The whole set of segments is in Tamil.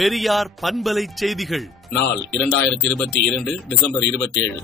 பெரியார் பண்பலை செய்திகள். நாள் இரண்டாயிரத்தி இருபத்தி இரண்டு டிசம்பர் இருபத்தி ஏழு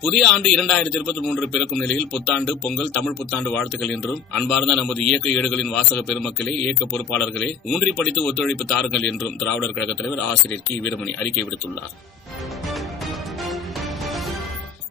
புதிய ஆண்டு இரண்டாயிரத்தி இருபத்தி மூன்று பிறக்கும் நிலையில் புத்தாண்டு பொங்கல் தமிழ் புத்தாண்டு வாழ்த்துக்கள் என்றும் அன்பார்ந்த நமது இயக்க ஏடுகளின் வாசக பெருமக்களே இயக்க பொறுப்பாளர்களே ஊன்றி படித்து ஒத்துழைப்பு தாருங்கள் என்றும் திராவிடர் கழக தலைவர் ஆசிரியர் கி. வீரமணி அறிக்கை விடுத்துள்ளார்.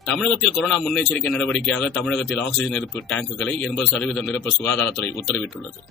தமிழகத்தில் கொரோனா முன்னெச்சரிக்கை நடவடிக்கையாக தமிழகத்தில் ஆக்ஸிஜன் இருப்பு டேங்குகளை எண்பது சதவீதம் நிரப்ப சுகாதாரத்துறை உத்தரவிட்டுள்ளது.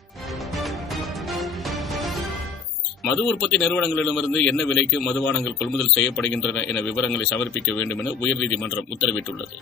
மது உற்பத்தி நிறுவனங்களிடமிருந்து என்ன விலைக்கு மதுபானங்கள் கொள்முதல் செய்யப்படுகின்றன என விவரங்களை சமர்ப்பிக்க வேண்டும் என உயர்நீதிமன்றம் உத்தரவிட்டுள்ளது.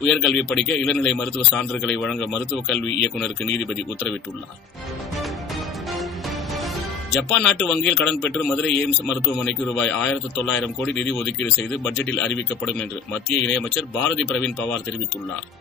உயர்கல்வி படிக்க இளநிலை மருத்துவ சான்றுகளை வழங்க மருத்துவக் கல்வி இயக்குநருக்கு நீதிபதி உத்தரவிட்டுள்ளார். ஜப்பான் நாட்டு வங்கியில் கடன் பெற்று மதுரை எய்ம்ஸ் மருத்துவமனைக்கு ரூபாய் ஆயிரத்து தொள்ளாயிரம் கோடி நிதி ஒதுக்கீடு செய்து பட்ஜெட்டில் அறிவிக்கப்படும் என்று மத்திய இணையமைச்சர் பாரதி பிரவீன் பவார் தெரிவித்துள்ளார்.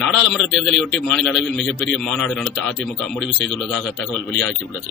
நாடாளுமன்ற தேர்தலையொட்டி மாநில அளவில் மிகப்பெரிய மாநாடு நடத்த அதிமுக முடிவு செய்துள்ளதாக தகவல் வெளியாகியுள்ளது.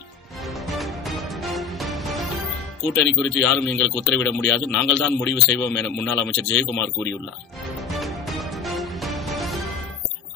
கூட்டணி குறித்து யாரும் எங்களுக்கு உத்தரவிட முடியாது. நாங்கள் தான் முடிவு செய்வோம் என முன்னாள் அமைச்சர் ஜெயக்குமார் கூறியுள்ளார்.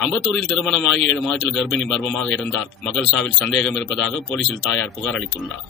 அம்பத்தூரில் திருமணமாகி ஏழு மாதத்தில் கர்ப்பிணி மர்மமாக இருந்தார் மகள் சாவில் சந்தேகம் இருப்பதாக போலீசில் தாயார் புகார் அளித்துள்ளார்.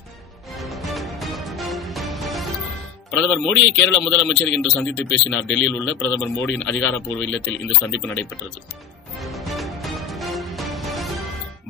பிரதமர் மோடியை கேரள முதலமைச்சர் இன்று சந்தித்து பேசினார். டெல்லியில் உள்ள பிரதமர் மோடியின் அதிகாரப்பூர்வ இல்லத்தில் இந்த சந்திப்பு நடைபெற்றது.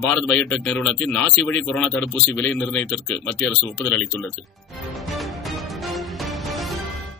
பாரத் பயோடெக் நிறுவனத்தின் நாசி வழி கொரோனா தடுப்பூசி விலை நிர்ணயத்திற்கு மத்திய அரசு ஒப்புதல் அளித்துள்ளது.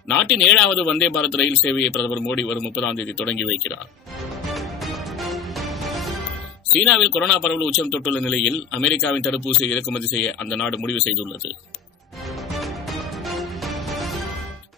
நாட்டின் ஏழாவது வந்தே பாரத் ரயில் சேவையை பிரதமர் மோடி வரும் முப்பதாம் தேதி தொடங்கி வைக்கிறார். சீனாவில் கொரோனா பரவல் உச்சம் தொட்டுள்ள நிலையில் அமெரிக்காவின் தடுப்பூசியை இறக்குமதி செய்ய அந்த நாடு முடிவு செய்துள்ளது.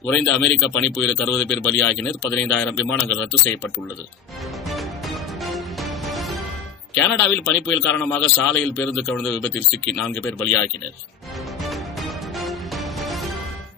உறைந்த அமெரிக்க பனிப்புயலுக்கு அறுபது பேர் பலியாகினர். பதினைந்தாயிரம் விமானங்கள் ரத்து செய்யப்பட்டுள்ளது. கனடாவில் பனிப்புயல் காரணமாக சாலையில் பேருந்து கவிழ்ந்த விபத்தில் சிக்கி நான்கு பேர் பலியாகினர்.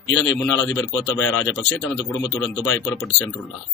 இலங்கை முன்னாள் அதிபர் கோத்தபய ராஜபக்சே தனது குடும்பத்துடன் துபாய் புறப்பட்டு சென்றுள்ளார்.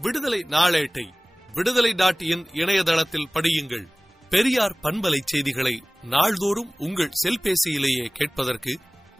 விடுதலை நாளேட்டை விடுதலை டாட் இன் இணையதளத்தில் படியுங்கள். பெரியார் பண்பலை செய்திகளை நாள்தோறும் உங்கள் செல்பேசியிலேயே கேட்பதற்கு